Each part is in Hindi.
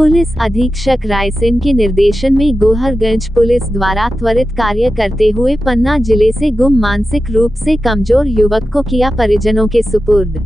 पुलिस अधीक्षक रायसेन के निर्देशन में गोहरगंज पुलिस द्वारा त्वरित कार्य करते हुए पन्ना ज़िले से गुम मानसिक रूप से कमज़ोर युवक को किया परिजनों के सुपुर्द।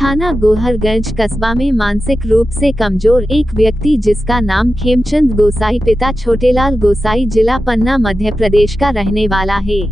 थाना गोहरगंज कस्बा में मानसिक रूप से कमज़ोर एक व्यक्ति जिसका नाम खेमचंद गोसाई, पिता छोटेलाल गोसाई जिला पन्ना मध्य प्रदेश का रहने वाला है।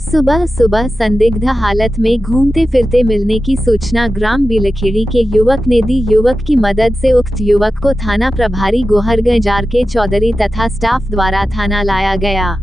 सुबह सुबह संदिग्ध हालत में घूमते फिरते मिलने की सूचना ग्राम बिलखेड़ी के युवक ने दी। युवक की मदद से उक्त युवक को थाना प्रभारी गोहरगंज आर के चौधरी तथा स्टाफ द्वारा थाना लाया गया।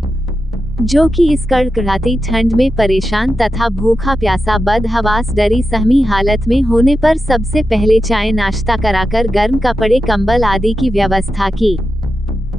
जो कि इस कड़कड़ाती ठंड में परेशान तथा भूखा प्यासा बद हवास डरी, सहमी हालत में होने पर सबसे पहले चाय नाश्ता कराकर गर्म कपड़े, कंबल आदि की व्यवस्था की।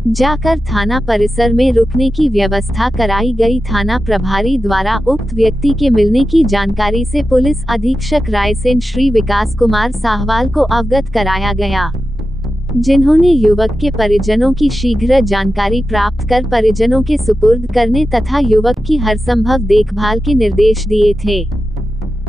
जाकर थाना परिसर में रुकने की व्यवस्था कराई गई। थाना प्रभारी द्वारा उक्त व्यक्ति के मिलने की जानकारी से पुलिस अधीक्षक रायसेन श्री विकास कुमार साहवाल को अवगत कराया गया। जिन्होंने युवक के परिजनों की शीघ्र जानकारी प्राप्त कर परिजनों के सुपुर्द करने तथा युवक की हर संभव देखभाल के निर्देश दिए थे।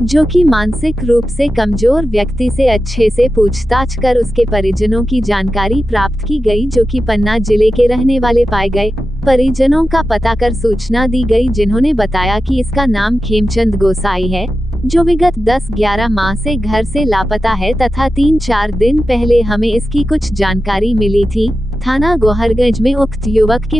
जो कि मानसिक रूप से कमज़ोर व्यक्ति से अच्छे से पूछताछ कर उसके परिजनों की जानकारी प्राप्त की गई, जो कि पन्ना ज़िले के रहने वाले पाए गए परिजनों का पता कर सूचना दी गई, जिन्होंने बताया कि इसका नाम खेमचंद गोसाई है, जो विगत 10-11 माह से घर से लापता है तथा तीन चार दिन पहले हमें इसकी कुछ जानकारी मिली थी। थाना गोहरगंज में उक्त युवक के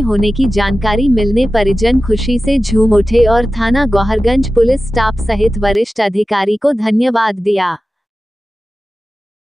होने की जानकारी मिलने परिजन खुशी से झूम उठे और थाना गोहरगंज पुलिस स्टाफ सहित वरिष्ठ अधिकारी को धन्यवाद दिया।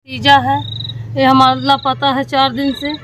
तीजा है, ये हमारा लापता है चार दिन से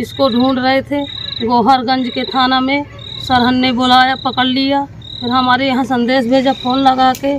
इसको ढूंढ रहे थे। गोहरगंज के थाना में सरहन ने बुलाया, पकड़ लिया, फिर हमारे यहाँ संदेश भेजा, फ़ोन लगा के।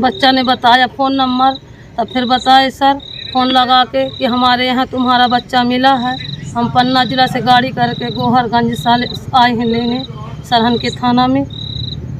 बच्चा ने बताया फ़ोन नंबर, तब फिर बताए, सर, फ़ोन लगा के कि हमारे यहाँ तुम्हारा बच्चा मिला है। हम पन्ना जिला से गाड़ी करके गोहरगंज साले आए हैं लेने, सरहन के थाना में।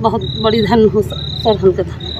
बहुत बड़ी धन हो सरहन के थाना